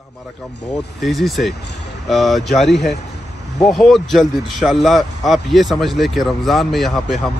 हमारा काम बहुत तेज़ी से जारी है। बहुत जल्द, इंशाल्लाह, आप ये समझ लें कि रमज़ान में यहाँ पे हम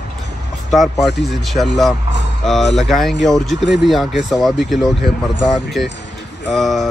अफ्तार पार्टीज़, इंशाल्लाह लगाएँगे और जितने भी यहाँ के सवाबी के लोग हैं, मर्दान के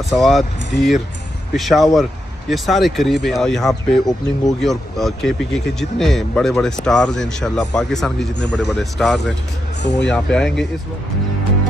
सवाद, दीर, पिशावर, ये सारे करीब यहाँ पे ओपनिंग होगी और के पी के के जितने बड़े बड़े स्टार्स हैं, इंशाल्लाह, पाकिस्तान के जितने बड़े बड़े स्टार्स हैं तो वो यहाँ पे आएँगे। इस वक्त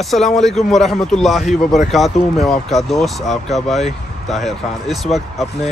अस्सलाम वालेकुम वरहमतुल्लाहि वबरकातुहू मैं आपका दोस्त, आपका भाई ताहिर ख़ान। इस वक्त अपने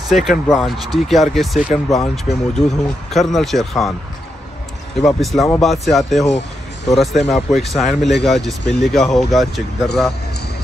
second branch T K R के सेकंड ब्रांच पे मौजूद हूँ कर्नल शेर खान। जब आप इस्लामाबाद से आते हो तो रास्ते में आपको एक साइन मिलेगा, जिस पे लिखा होगा, चिकदर्रा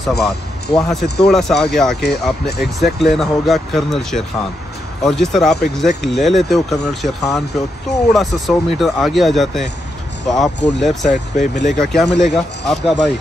सवाद। वहाँ से थोड़ा सा आगे आके आपने एग्जैक्ट लेना होगा कर्नल शेर खान। और जिस तरह आप एग्जैक्ट ले लेते हो कर्नल शेर खान पे थोड़ा सा सौ मीटर आगे आ जाते हैं। तो आपको लेफ़्ट साइड पे मिलेगा। क्या मिलेगा? आपका भाई।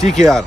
ठीक है यार।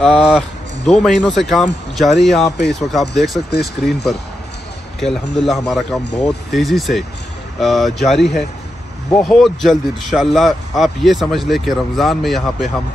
आ, दो महीनों से काम जारी है यहाँ पे। इस वक्त आप देख सकते हैं स्क्रीन पर कि अलहमदिल्ला हमारा काम बहुत तेज़ी से जारी है। बहुत जल्द इन आप ये समझ लें कि रमज़ान में यहाँ पे हम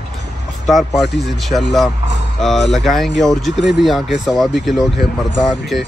अफ्तार पार्टीज़ इंशाल्लाह लगाएँगे और जितने भी यहाँ के सवाबी के लोग हैं मर्दान के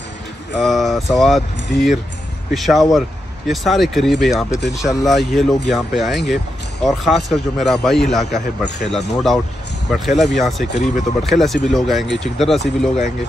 सवाद दीर पिशावर ये सारे करीब है यहाँ पे तो इंशाल्लाह ये लोग यहाँ पे आएँगे। और ख़ास कर जो मेरा भाई इलाका है बटखेला नो डाउट बटखेला भी यहाँ से करीब है तो बटखेला से भी लोग आएँगे चिकदर्रा से भी लोग आएँगे।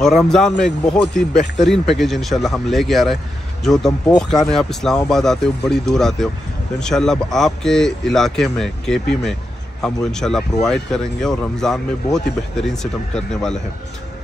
और रमज़ान में एक बहुत ही बेहतरीन पैकेज इंशाल्लाह हम लेके आ रहे हैं। जो दमपोख खाने आप इस्लामाबाद आते हो बड़ी दूर आते हो। तो इंशाल्लाह आपके इलाके में के में हम वो इंशाल्लाह प्रोवाइड करेंगे और रमज़ान में बहुत ही बेहतरीन सिस्टम करने वाला है।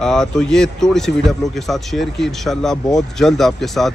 आ, तो ये थोड़ी सी वीडियो आप लोगों के साथ शेयर की। इंशाल्लाह बहुत जल्द आपके साथ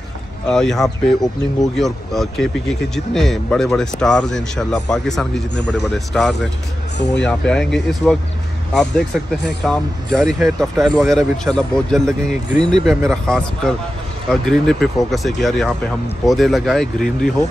यहाँ पे ओपनिंग होगी और के पी के के जितने बड़े बड़े स्टार्स हैं, इंशाल्लाह पाकिस्तान के जितने बड़े बड़े स्टार्स हैं तो वो यहाँ पे आएँगे। इस वक्त आप देख सकते हैं काम जारी है टफटाइल वगैरह भी इंशाल्लाह बहुत जल्द लगेंगे। ग्रीनरी पे मेरा ख़ास कर ग्रीनरी पे फोकस है कि यार यहाँ पे हम पौधे लगाए ग्रीनरी हो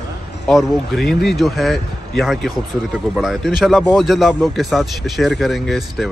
और वो ग्रीनरी जो है यहाँ की खूबसूरती को बढ़ाए। तो इंशाल्लाह बहुत जल्द आप लोग के साथ शेयर करेंगे। स्टे